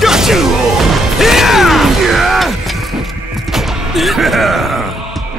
Got you! Yeah.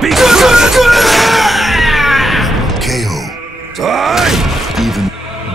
Be KO. Die! Even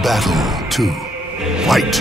battle two. Fight.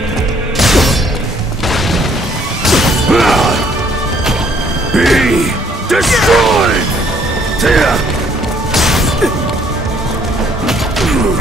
Be destroyed!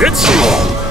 It's time!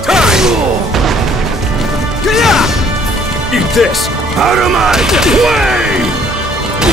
This! Out of my way!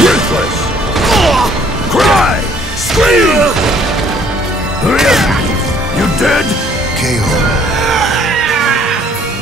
Ruthless! Cry! Scream! You dead? KO.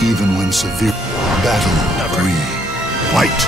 Even when severe battle three. Fight.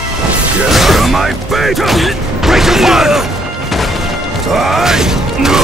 Get out of my face! Break him one! Die! No!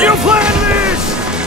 You plan this!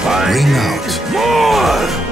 I Ring out. More!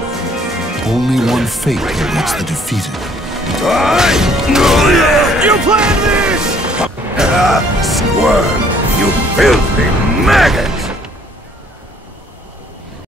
Only one fate awaits the defeated. You planned this! Uh, squirm! You filthy maggot!